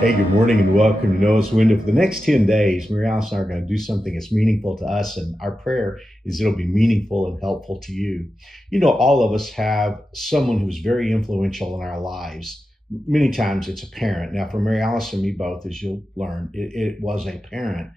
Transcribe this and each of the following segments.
Hey, good morning and welcome to Noah's Window. For the next 10 days, Mary Alice and I are going to do something that's meaningful to us, and our prayer is it'll be meaningful and helpful to you. You know, all of us have someone who's very influential in our lives. Many times it's a parent. Now, for Mary Alice and me both, as you'll learn, it, it was a parent.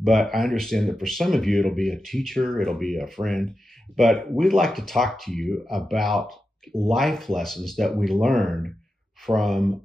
But I understand that for some of you, it'll be a teacher, it'll be a friend. But we'd like to talk to you about life lessons that we learned from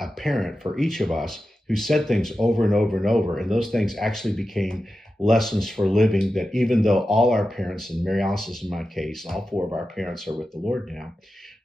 a parent for each of us who said things over and over and over. And those things actually became lessons for living that even though all our parents, and Mary Alice's in my case, all four of our parents are with the Lord now,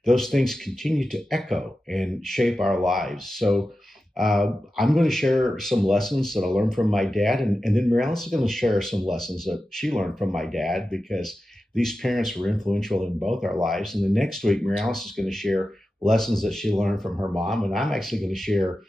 those things continue to echo and shape our lives. So uh, I'm going to share some lessons that I learned from my dad, and, and then Mary Alice is going to share some lessons that she learned from my dad because these parents were influential in both our lives. And the next week, Mary Alice is going to share lessons that she learned from her mom. And I'm actually going to share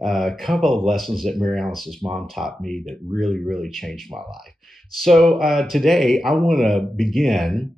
a couple of lessons that Mary Alice's mom taught me that really, really changed my life. So uh, today I want to begin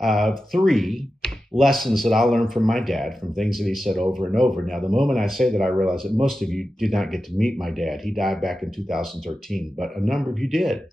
uh, three lessons that I learned from my dad, from things that he said over and over. Now, the moment I say that, I realize that most of you did not get to meet my dad. He died back in 2013, but a number of you did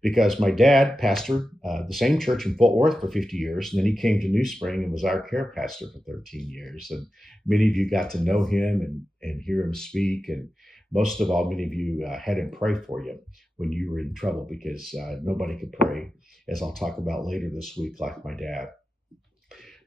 because my dad pastored uh, the same church in Fort Worth for 50 years, and then he came to New Spring and was our care pastor for 13 years. And many of you got to know him and, and hear him speak. And most of all, many of you uh, had him pray for you when you were in trouble because uh, nobody could pray, as I'll talk about later this week, like my dad.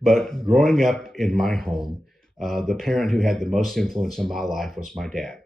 But growing up in my home, uh, the parent who had the most influence in my life was my dad.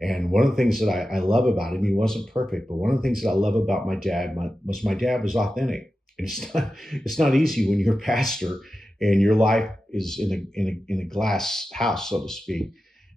And one of the things that I, I, love about him, he wasn't perfect, but one of the things that I love about my dad my, was my dad was authentic. And it's not, it's not easy when you're a pastor and your life is in a, in a, in a glass house, so to speak.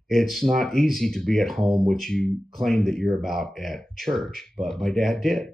It's not easy to be at home, which you claim that you're about at church, but my dad did.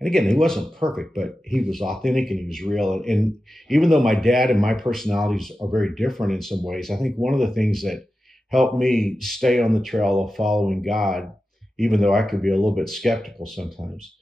And again, he wasn't perfect, but he was authentic and he was real. And, and even though my dad and my personalities are very different in some ways, I think one of the things that helped me stay on the trail of following God, even though I could be a little bit skeptical sometimes.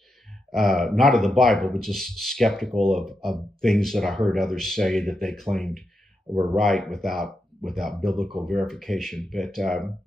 Uh, not of the Bible, but just skeptical of, of things that I heard others say that they claimed were right without without biblical verification. But um,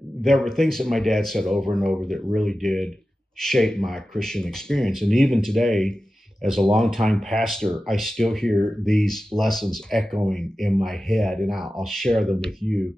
there were things that my dad said over and over that really did shape my Christian experience. And even today, as a longtime pastor, I still hear these lessons echoing in my head, and I'll, I'll share them with you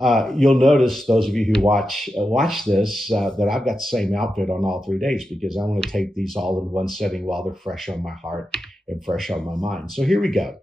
uh, you'll notice those of you who watch uh, watch this uh, that I've got the same outfit on all three days because I want to take these all in one setting while they're fresh on my heart and fresh on my mind. So here we go.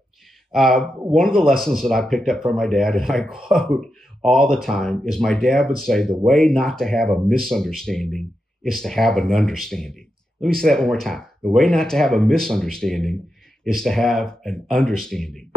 Uh, one of the lessons that I picked up from my dad, and I quote all the time, is my dad would say, "The way not to have a misunderstanding is to have an understanding." Let me say that one more time. The way not to have a misunderstanding is to have an understanding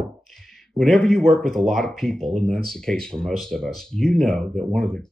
whenever you work with a lot of people, and that's the case for most of us, you know that one of the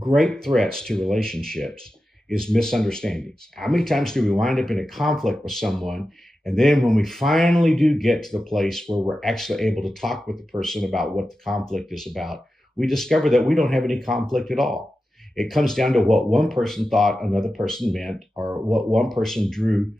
great threats to relationships is misunderstandings. How many times do we wind up in a conflict with someone? And then when we finally do get to the place where we're actually able to talk with the person about what the conflict is about, we discover that we don't have any conflict at all. It comes down to what one person thought another person meant or what one person drew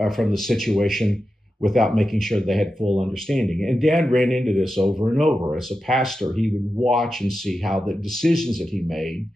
uh, from the situation without making sure they had full understanding. And dad ran into this over and over. As a pastor, he would watch and see how the decisions that he made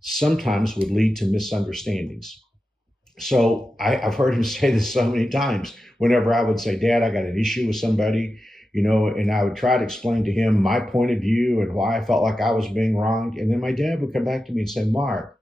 sometimes would lead to misunderstandings. So I, have heard him say this so many times. Whenever I would say, Dad, I got an issue with somebody, you know, and I would try to explain to him my point of view and why I felt like I was being wronged. And then my dad would come back to me and say, Mark,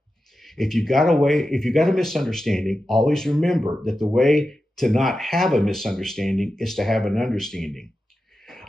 if you got a way, if you got a misunderstanding, always remember that the way to not have a misunderstanding is to have an understanding.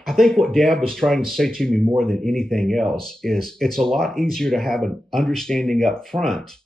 I think what Dad was trying to say to me more than anything else is it's a lot easier to have an understanding up front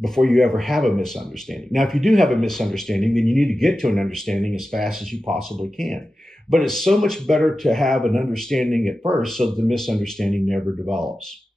before you ever have a misunderstanding. Now, if you do have a misunderstanding, then you need to get to an understanding as fast as you possibly can. But it's so much better to have an understanding at first so the misunderstanding never develops.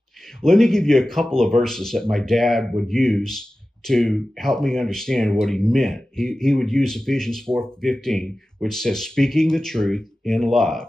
Let me give you a couple of verses that my dad would use to help me understand what he meant. He, he would use Ephesians 4 15, which says, speaking the truth in love.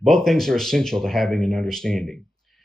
Both things are essential to having an understanding.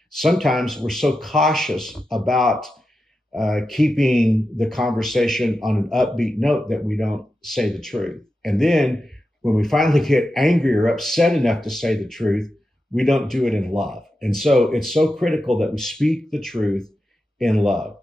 Sometimes we're so cautious about uh, keeping the conversation on an upbeat note that we don't say the truth. And then when we finally get angry or upset enough to say the truth, we don't do it in love. And so it's so critical that we speak the truth in love.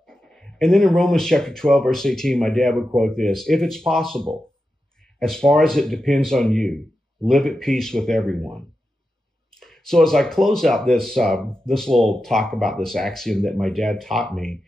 And then in Romans chapter 12, verse 18, my dad would quote this If it's possible, as far as it depends on you, live at peace with everyone. So as I close out this um, this little talk about this axiom that my dad taught me,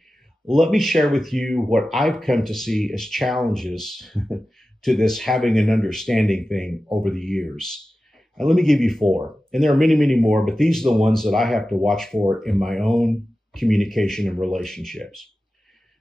let me share with you what I've come to see as challenges to this having an understanding thing over the years. And let me give you four. And there are many, many more, but these are the ones that I have to watch for in my own communication and relationships.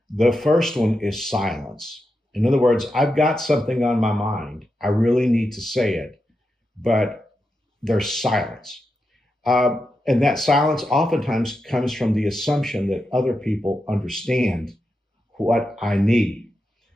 The first one is silence. In other words, I've got something on my mind. I really need to say it, but there's silence. Uh, and that silence oftentimes comes from the assumption that other people understand what I need.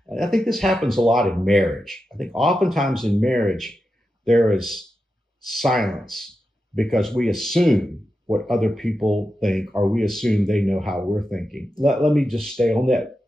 And I think this happens a lot in marriage. I think oftentimes in marriage, there is silence because we assume what other people think or we assume they know how we're thinking. Let, let me just stay on that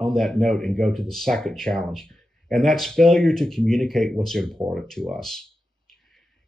on that note and go to the second challenge. And that's failure to communicate what's important to us.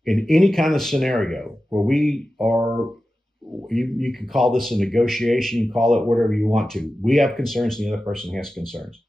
In any kind of scenario where we are you, you can call this a negotiation, you call it whatever you want to. We have concerns and the other person has concerns.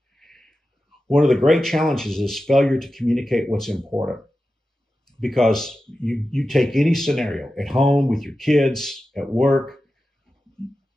One of the great challenges is failure to communicate what's important because you, you take any scenario at home with your kids, at work,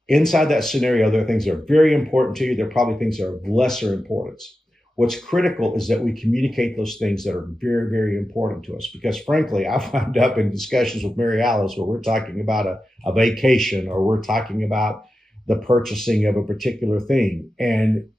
inside that scenario, there are things that are very important to you. There are probably things that are of lesser importance. What's critical is that we communicate those things that are very, very important to us. Because frankly, I wound up in discussions with Mary Alice where we're talking about a, a vacation or we're talking about the purchasing of a particular thing. And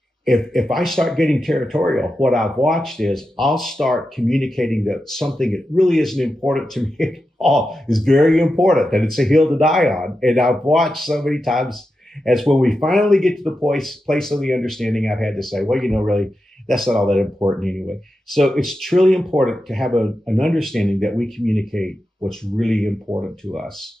if if I start getting territorial, what I've watched is I'll start communicating that something that really isn't important to me at all is very important, that it's a hill to die on. And I've watched so many times as when we finally get to the place place of the understanding, I've had to say, well, you know, really, that's not all that important anyway. So it's truly important to have a, an understanding that we communicate what's really important to us.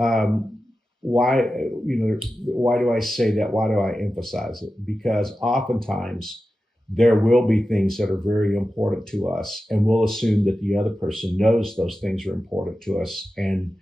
Um, why you know why do i say that? Why do i emphasize it? Because oftentimes there will be things that are very important to us and we'll assume that the other person knows those things are important to us and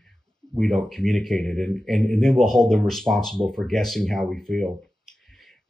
we don't communicate it and, and, and then we'll hold them responsible for guessing how we feel.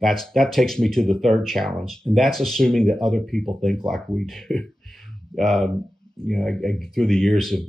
That's that takes me to the third challenge and that's assuming that other people think like we do. Um, you know I, I, through the years of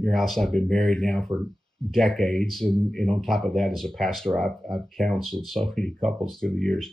your house i've been married now for decades. And, and on top of that, as a pastor, I've, I've counseled so many couples through the years.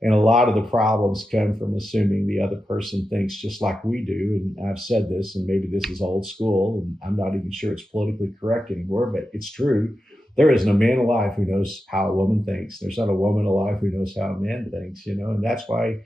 And a lot of the problems come from assuming the other person thinks just like we do. And I've said this, and maybe this is old school, and I'm not even sure it's politically correct anymore, but it's true. There isn't a man alive who knows how a woman thinks. There's not a woman alive who knows how a man thinks, you know, and that's why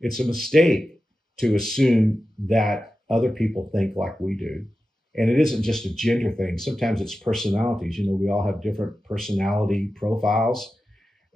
it's a mistake to assume that other people think like we do. And it isn't just a gender thing. Sometimes it's personalities. You know, we all have different personality profiles.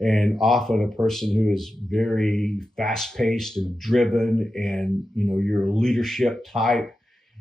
And often a person who is very fast paced and driven and, you know, you're a leadership type,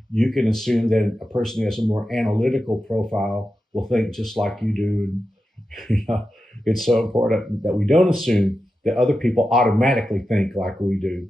you can assume that a person who has a more analytical profile will think just like you do. You know, it's so important that we don't assume that other people automatically think like we do.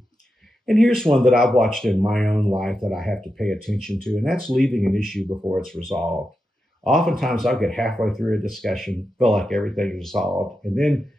And here's one that I've watched in my own life that I have to pay attention to, and that's leaving an issue before it's resolved. Oftentimes I'll get halfway through a discussion, feel like everything is resolved, and then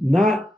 not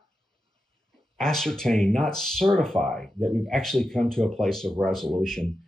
ascertain, not certify that we've actually come to a place of resolution.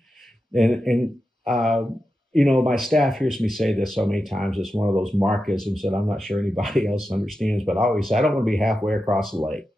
And, and uh, you know, my staff hears me say this so many times. It's one of those markisms that I'm not sure anybody else understands, but I always say, I don't want to be halfway across the lake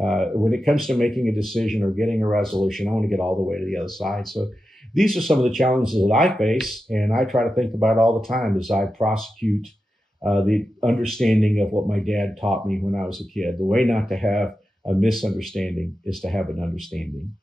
uh, when it comes to making a decision or getting a resolution, I want to get all the way to the other side. So these are some of the challenges that I face, and I try to think about all the time as I prosecute uh, the understanding of what my dad taught me when I was a kid. The way not to have a misunderstanding is to have an understanding.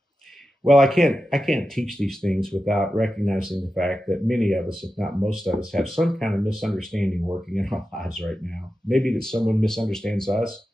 Well, I can't I can't teach these things without recognizing the fact that many of us, if not most of us, have some kind of misunderstanding working in our lives right now. Maybe that someone misunderstands us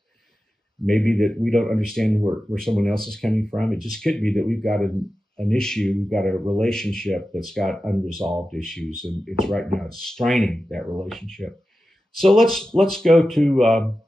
maybe that we don't understand where, where someone else is coming from. It just could be that we've got an, an issue, we've got a relationship that's got unresolved issues, and it's right now it's straining that relationship. So let's let's go to um,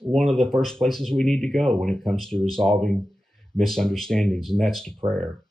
one of the first places we need to go when it comes to resolving misunderstandings, and that's to prayer.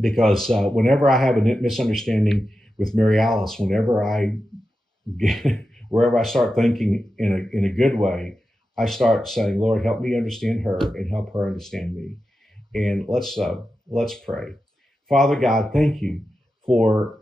Because uh, whenever I have a misunderstanding with Mary Alice, whenever I get, wherever I start thinking in a in a good way, I start saying, Lord, help me understand her and help her understand me. And let's uh, let's pray. Father God, thank you for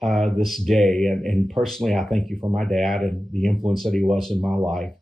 uh, this day. And, and personally, I thank you for my dad and the influence that he was in my life.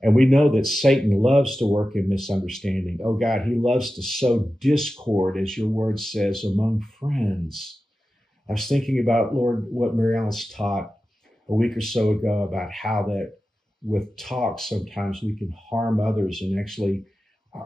And we know that Satan loves to work in misunderstanding. Oh God, he loves to sow discord, as your word says, among friends. I was thinking about, Lord, what Mary Alice taught a week or so ago about how that with talk, sometimes we can harm others and actually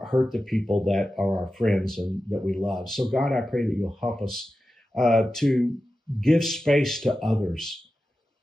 hurt the people that are our friends and that we love. So, God, I pray that you'll help us uh, to give space to others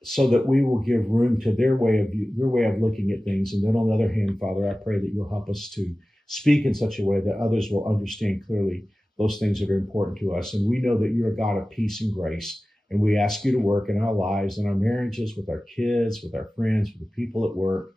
so that we will give room to their way of their way of looking at things. And then on the other hand, Father, I pray that you'll help us to speak in such a way that others will understand clearly those things that are important to us. And we know that you're a God of peace and grace. And we ask you to work in our lives, in our marriages, with our kids, with our friends, with the people at work.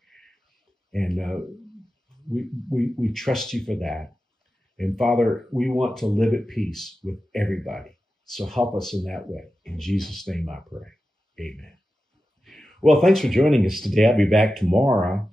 And uh, we, we, we trust you for that. And Father, we want to live at peace with everybody. So help us in that way. In Jesus' name I pray. Amen. Well, thanks for joining us today. I'll be back tomorrow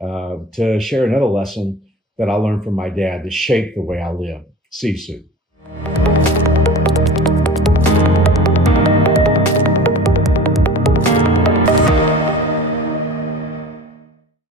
uh, to share another lesson that I learned from my dad to shape the way I live. See you soon.